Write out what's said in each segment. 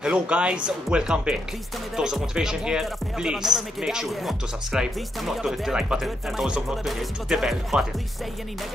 Hello guys, welcome back. Dose of motivation here. Please make sure not to subscribe, not to hit the like button, and also not to hit the bell button.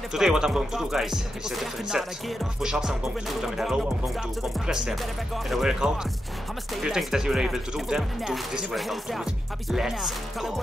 Today what I'm going to do guys is a different set of push-ups. I'm going to do them in a row, I'm going to compress them in a workout. If you think that you're able to do them, do this workout with me. Let's go. Not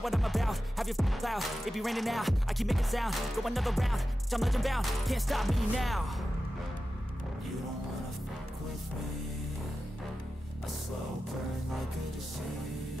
what I'm about Have your cloud, it be raining now I keep making sound, go another round I'm legend bound, can't stop me now A slow burn like a disease